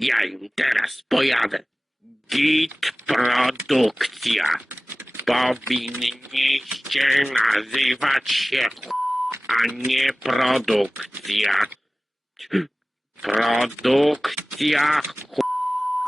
Ja im teraz pojadę. Git produkcja. Powinniście nazywać się a nie produkcja. Produkcja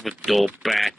w dupę.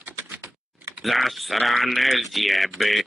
Zasrane zjeby.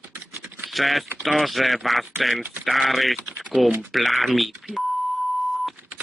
Przez to, że was ten stary z kumplami.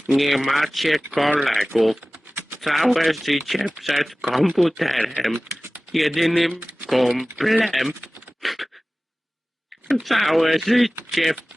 Nie macie kolegów. Całe życie przed komputerem. Jedynym kumplem. Całe życie w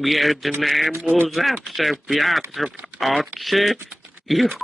Biednemu zawsze wiatr w oczy i w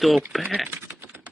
dupę.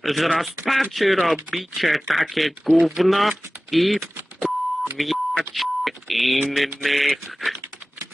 Z rozpaczy robicie takie gówno i wkurwiacie innych.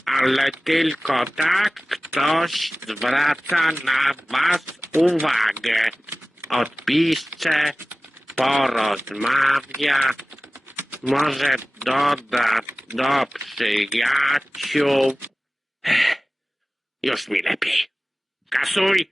Ale tylko tak ktoś zwraca na was uwagę. Odpiszcie, porozmawia, może doda do przyjaciół. Już mi lepiej. Kasuj!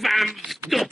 Wam w dupę!